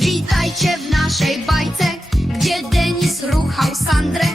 Witajcie w naszej bajce, gdzie Denis ruchał Sandrę.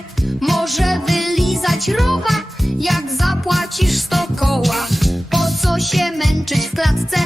Może wylizać rowa, jak zapłacisz sto koła. Po co się męczyć w klatce?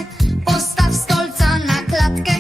Postaw stolca na klatkę.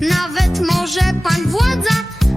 Nawet może pan władza,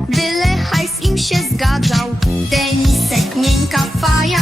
byle hajs im się zgadzał. Denisek miękka faja,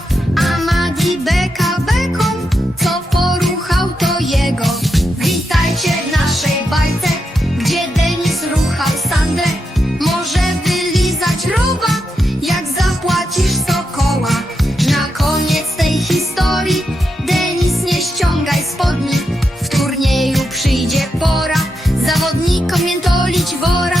ściągaj spodni. W turnieju przyjdzie pora, zawodnikom miętolić wora.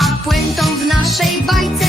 A puentą w naszej bajce,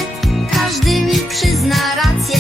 każdy mi przyzna rację.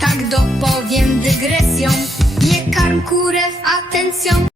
Tak dopowiem dygresją, nie karm kurew atencją.